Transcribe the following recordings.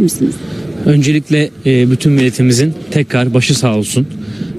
misiniz? Öncelikle e, bütün milletimizin tekrar başı sağ olsun.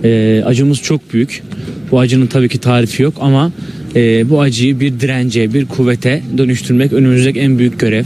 E, acımız çok büyük. Bu acının tabii ki tarifi yok ama e, bu acıyı bir dirence, bir kuvvete dönüştürmek önümüzdeki en büyük görev.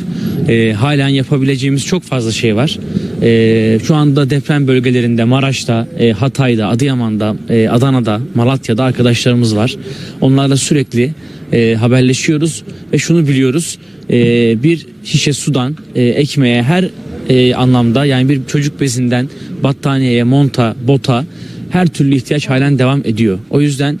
E, halen yapabileceğimiz çok fazla şey var. E, şu anda deprem bölgelerinde Maraş'ta, e, Hatay'da, Adıyaman'da, e, Adana'da, Malatya'da arkadaşlarımız var. Onlarla sürekli e, haberleşiyoruz ve şunu biliyoruz. E, bir şişe sudan e, ekmeğe her e, anlamda yani bir çocuk bezinden battaniyeye, monta, bota her türlü ihtiyaç halen devam ediyor. O yüzden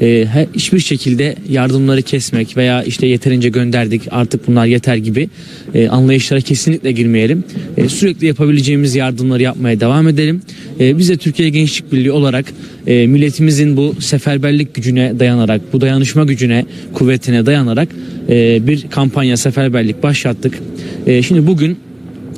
e, hiçbir şekilde yardımları kesmek veya işte yeterince gönderdik artık bunlar yeter gibi e, anlayışlara kesinlikle girmeyelim. E, sürekli yapabileceğimiz yardımları yapmaya devam edelim. E, biz de Türkiye Gençlik Birliği olarak e, milletimizin bu seferberlik gücüne dayanarak, bu dayanışma gücüne, kuvvetine dayanarak e, bir kampanya seferberlik başlattık. E, şimdi bugün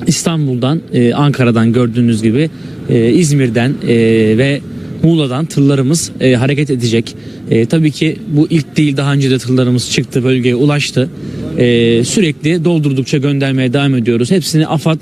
İstanbul'dan, e, Ankara'dan gördüğünüz gibi e, İzmir'den e, ve Muğla'dan tırlarımız e, hareket edecek. E, tabii ki bu ilk değil daha önce de tırlarımız çıktı bölgeye ulaştı. E, sürekli doldurdukça göndermeye devam ediyoruz. Hepsini AFAD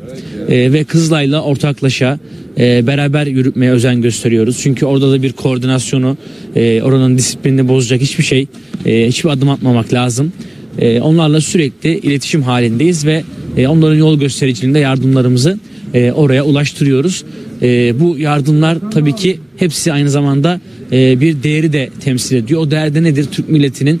e, ve Kızılay'la ortaklaşa e, beraber yürütmeye özen gösteriyoruz. Çünkü orada da bir koordinasyonu, e, oranın disiplinini bozacak hiçbir şey, e, hiçbir adım atmamak lazım. E, onlarla sürekli iletişim halindeyiz ve e, onların yol göstericiliğinde yardımlarımızı e, oraya ulaştırıyoruz. E, bu yardımlar tabii ki hepsi aynı zamanda e, bir değeri de temsil ediyor. O değer de nedir? Türk milletinin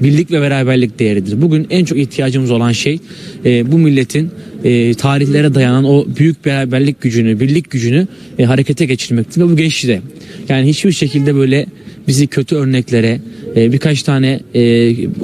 birlik ve beraberlik değeridir. Bugün en çok ihtiyacımız olan şey e, bu milletin e, tarihlere dayanan o büyük beraberlik gücünü, birlik gücünü harekete geçirmektir ve bu geçti de. Yani hiçbir şekilde böyle bizi kötü örneklere, birkaç tane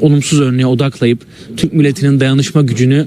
olumsuz örneğe odaklayıp Türk milletinin dayanışma gücünü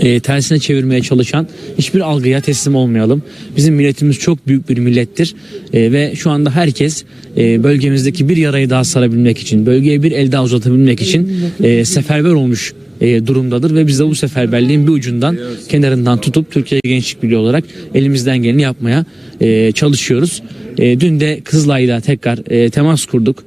e, tersine çevirmeye çalışan hiçbir algıya teslim olmayalım. Bizim milletimiz çok büyük bir millettir E, ve şu anda herkes e, bölgemizdeki bir yarayı daha sarabilmek için, bölgeye bir el daha uzatabilmek için e, seferber olmuş e, durumdadır ve biz de bu seferberliğin bir ucundan kenarından tutup Türkiye Gençlik Birliği olarak elimizden geleni yapmaya e, çalışıyoruz. E, dün de Kızılay'la tekrar e, temas kurduk.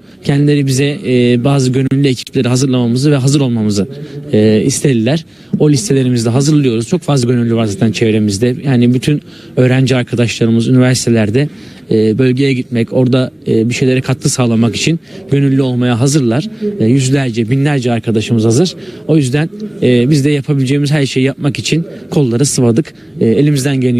Kendileri bize e, bazı gönüllü ekipleri hazırlamamızı ve hazır olmamızı e, istediler. O listelerimizi de hazırlıyoruz. Çok fazla gönüllü var zaten çevremizde. Yani bütün öğrenci arkadaşlarımız üniversitelerde e, bölgeye gitmek, orada e, bir şeylere katkı sağlamak için gönüllü olmaya hazırlar. E, yüzlerce, binlerce arkadaşımız hazır. O yüzden biz de yapabileceğimiz her şeyi yapmak için kolları sıvadık. Elimizden geleni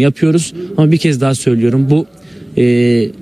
yapıyoruz. Ama bir kez daha söylüyorum bu e,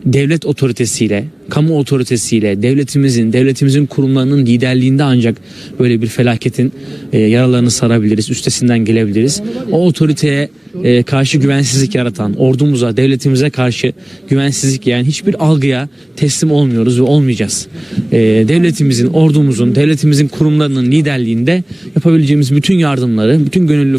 devlet otoritesiyle, kamu otoritesiyle, devletimizin, devletimizin kurumlarının liderliğinde ancak böyle bir felaketin e, yaralarını sarabiliriz, üstesinden gelebiliriz. O otoriteye e, karşı güvensizlik yaratan, ordumuza, devletimize karşı güvensizlik yani hiçbir algıya teslim olmuyoruz ve olmayacağız. E, devletimizin, ordumuzun, devletimizin kurumlarının liderliğinde yapabileceğimiz bütün yardımları, bütün gönüllü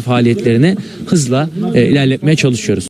faaliyetlerine hızla e, ilerletmeye çalışıyoruz.